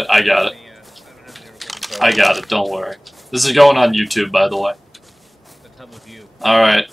it. I got it. I got it. Don't worry. This is going on YouTube, by the way. All right.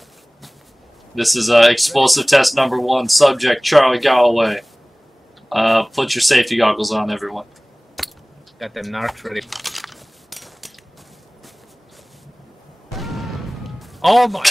This is uh, explosive test number one. Subject Charlie Galloway. Uh, put your safety goggles on, everyone. Got them narcs ready. Oh my!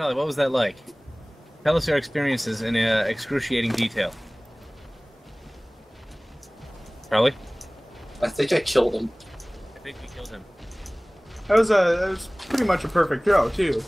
Charlie, what was that like? Tell us your experiences in uh, excruciating detail. Charlie? I think I killed him. I think we killed him. That was a that was pretty much a perfect throw too.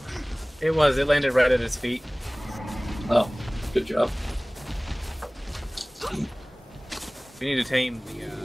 It was. It landed right at his feet. Oh, good job. We need to tame the. Uh,